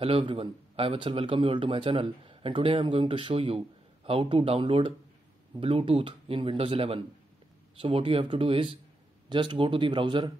Hello everyone, I Vatsal welcome you all to my channel. And today I am going to show you how to download Bluetooth in Windows 11. So what you have to do is just go to the browser.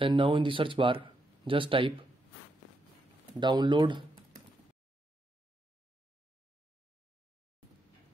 And now in the search bar just type download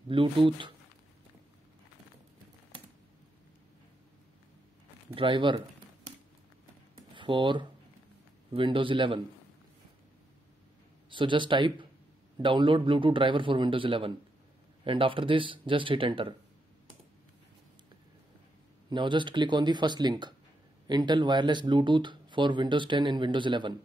Bluetooth driver for Windows 11. So just type download Bluetooth driver for Windows 11 and after this just hit enter. Now just click on the first link Intel wireless Bluetooth for Windows 10 and Windows 11.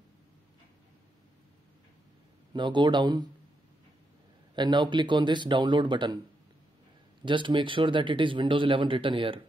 Now go down and now click on this download button. Just make sure that it is Windows 11 written here.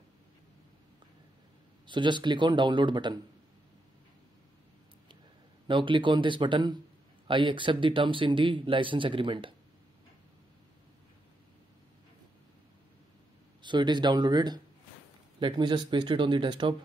So just click on download button. Now click on this button. I accept the terms in the license agreement. So it is downloaded. Let me just paste it on the desktop.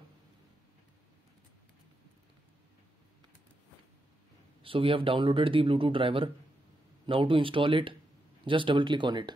So we have downloaded the Bluetooth driver. Now to install it, just double click on it.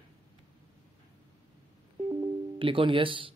Click on yes.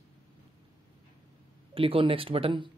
Click on next button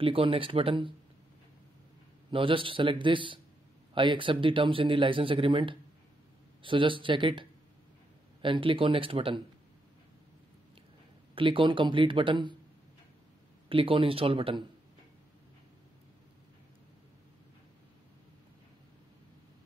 click on next button. Now just select this. I accept the terms in the license agreement. So just check it and click on next button. Click on complete button. Click on install button.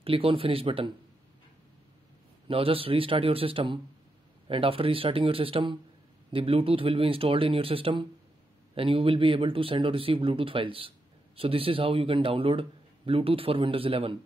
Click on finish button. Now just restart your system. And after restarting your system the Bluetooth will be installed in your system and you will be able to send or receive Bluetooth files. So this is how you can download Bluetooth for Windows 11.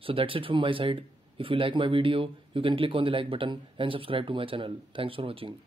So that's it from my side. If you like my video, you can click on the like button and subscribe to my channel. Thanks for watching.